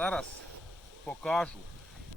зараз покажу,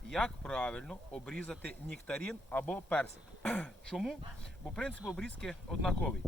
як правильно обрізати нектарин або персик. Чому? Бо принцип обрізки однаковий.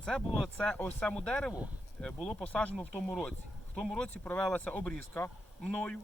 Це було це ось цьому дереву е, було посаджено в тому році. В тому році провелася обрізка мною.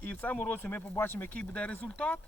І в цьому році ми побачимо, який буде результат,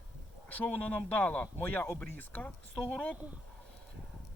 що воно нам дала моя обрізка з того року,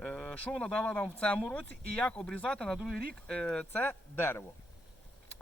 е, що вона дала нам в цьому році, і як обрізати на другий рік е, це дерево.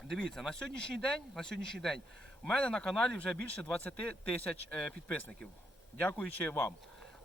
Дивіться, на сьогоднішній день, на сьогоднішній день у мене на каналі вже більше 20 тисяч е, підписників. Дякуючи вам,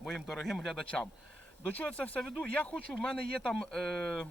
моїм дорогим глядачам. До чого це все веду? Я хочу, в мене є там е,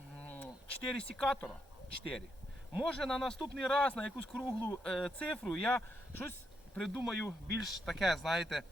4 сікатора. 4. Може на наступний раз на якусь круглу е, цифру я щось придумаю більш таке, знаєте,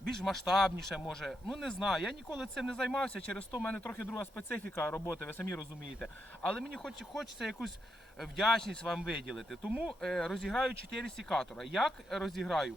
більш масштабніше може. Ну не знаю. Я ніколи цим не займався. Через то в мене трохи друга специфіка роботи, ви самі розумієте. Але мені хоч, хочеться якусь е, вдячність вам виділити. Тому е, розіграю 4 сікатора. Як розіграю?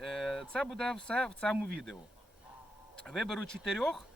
Е, це буде все в цьому відео. Виберу чотирьох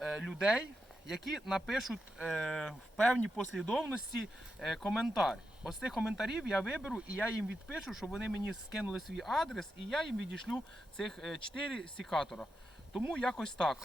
е, людей, які напишуть е, в певній послідовності е, коментар. Ось цих коментарів я виберу і я їм відпишу, щоб вони мені скинули свій адрес, і я їм відішлю цих е, 4 сікатора. Тому якось так.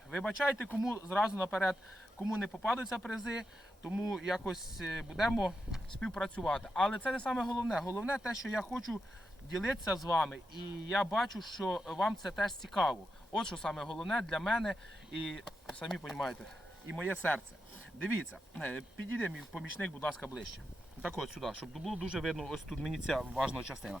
Вибачайте, кому зразу наперед, кому не попадуться призи, тому якось е, будемо співпрацювати. Але це не саме головне. Головне те, що я хочу ділитися з вами, і я бачу, що вам це теж цікаво. От що саме головне для мене, і самі розумієте, і моє серце. Дивіться, е, підійде мій помічник, будь ласка, ближче. Так от сюди, щоб було дуже видно, ось тут мені ця важна частина.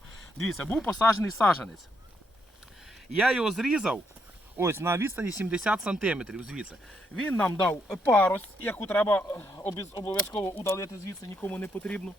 Дивіться, був посаджений саджанець. Я його зрізав ось на відстані 70 см звідси. Він нам дав парость, яку треба е, обов'язково удалити звідси, нікому не потрібно.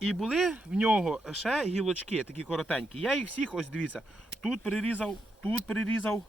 І були в нього ще гілочки такі коротенькі. Я їх всіх, ось дивіться, тут прирізав, тут прирізав,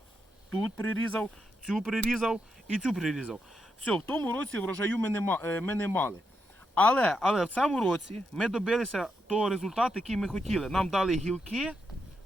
тут прирізав, цю прирізав і цю прирізав. Все, в тому році врожаю ми не, е, ми не мали. Але, але в цьому році ми добилися того результату, який ми хотіли. Нам дали гілки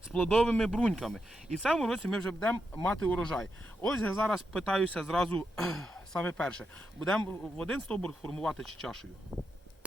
з плодовими бруньками. І в цьому році ми вже будемо мати урожай. Ось я зараз питаюся зразу саме перше. Будемо в один стовбур формувати чи чашею?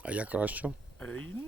А як краще? Е, ну,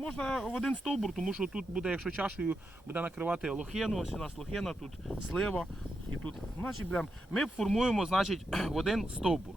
Можна в один стовбур, тому що тут буде, якщо чашею, буде накривати лохину, ось у нас лохина, тут слива. І тут, значить. Ми формуємо значить, в один стовбур.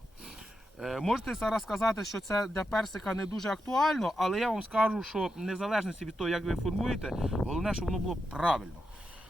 Е, Можете зараз сказати, що це для персика не дуже актуально, але я вам скажу, що незалежності від того, як ви формуєте, головне, щоб воно було правильно.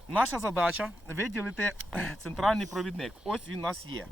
Наша задача виділити центральний провідник. Ось він у нас є.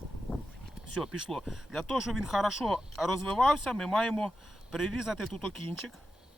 Все, пішло. Для того, щоб він хорошо розвивався, ми маємо прирізати тут окінчик.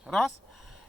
Раз.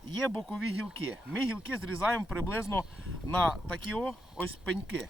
Є бокові гілки. Ми гілки зрізаємо приблизно на такі ось пеньки.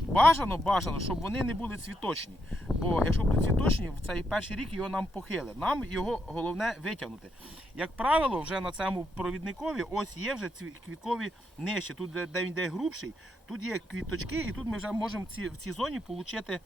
Бажано, бажано, щоб вони не були цвіточні. Бо якщо будуть цвіточні, в цей перший рік його нам похили. Нам його головне витягнути. Як правило, вже на цьому провідникові ось є вже квіткові нижче. Тут, де, де він йде грубший, тут є квіточки, і тут ми вже можемо в цій, в цій зоні отримати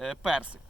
е, персик.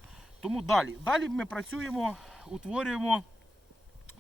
Тому далі. Далі ми працюємо, утворюємо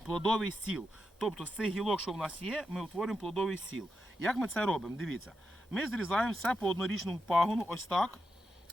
плодовий сіл. Тобто з цих гілок, що в нас є, ми утворюємо плодовий сіл. Як ми це робимо? Дивіться. Ми зрізаємо все по однорічному пагону, ось так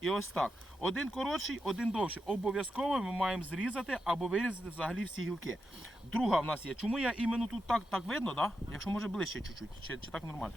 і ось так. Один коротший, один довший. Обов'язково ми маємо зрізати або вирізати взагалі всі гілки. Друга в нас є. Чому я іменно тут так, так видно, да? якщо може ближче чуть-чуть, чи, чи так нормально.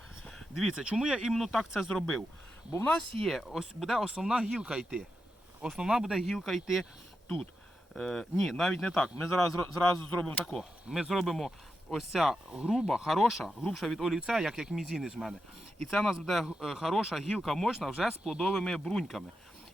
Дивіться, чому я іменно так це зробив? Бо в нас є, ось буде основна гілка йти. Основна буде гілка йти тут. Е, ні, навіть не так. Ми зараз зразу зробимо тако. Ми зробимо ось ця груба, хороша, грубша від олівця, як, як мізінець в мене. І це у нас буде е, хороша гілка мощна вже з плодовими бруньками.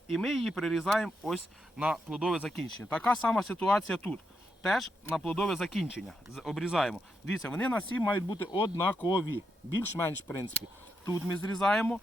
І ми її прирізаємо ось на плодове закінчення. Така сама ситуація тут. Теж на плодове закінчення. Обрізаємо. Дивіться, вони на всі мають бути однакові. Більш-менш, в принципі. Тут ми зрізаємо.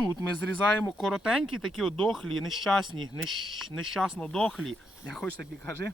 Тут ми зрізаємо коротенькі, такі дохлі, нещасні, нещ- нещасно дохлі, як хоч такі кажи.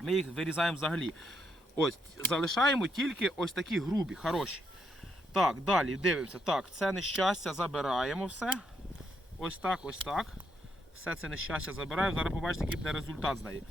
Ми їх вирізаємо взагалі. Ось, залишаємо тільки ось такі грубі, хороші. Так, далі дивимося. Так, це нещастя забираємо все. Ось так, ось так. Все це нещастя забираємо. Зараз побачите, який буде результат з неї.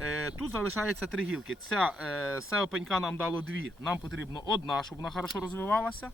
Е, тут залишається три гілки. Ця е, сео пенька нам дало дві. Нам потрібно одна, щоб вона хорошо розвивалася.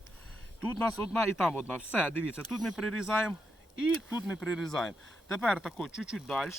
Тут у нас одна і там одна. Все, дивіться, тут ми прирізаємо і тут ми прирізаємо. Тепер тако чуть-чуть далі.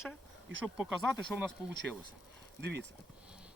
І щоб показати, що в нас вийшло. Дивіться,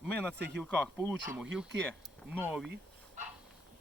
ми на цих гілках получимо гілки нові,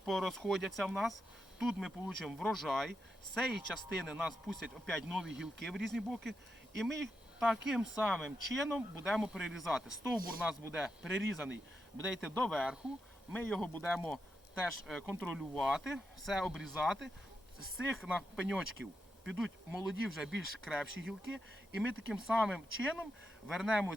порозходяться в нас. Тут ми получимо врожай. З цієї частини нас пустять опять нові гілки в різні боки. І ми їх таким самим чином будемо прирізати. Стовбур у нас буде прирізаний, буде йти доверху. Ми його будемо теж е, контролювати, все обрізати. З цих на пеньочків підуть молоді вже більш крепші гілки. І ми таким самим чином вернемо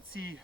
ці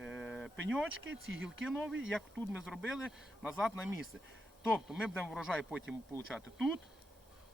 е, пеньочки, ці гілки нові, як тут ми зробили, назад на місце. Тобто ми будемо врожай потім получати тут,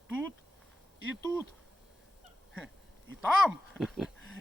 тут і тут. І там.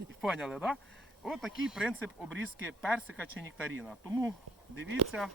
І поняли? Да? Ось такий принцип обрізки персика чи нектаріна. Тому дивіться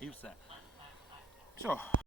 і все. Все.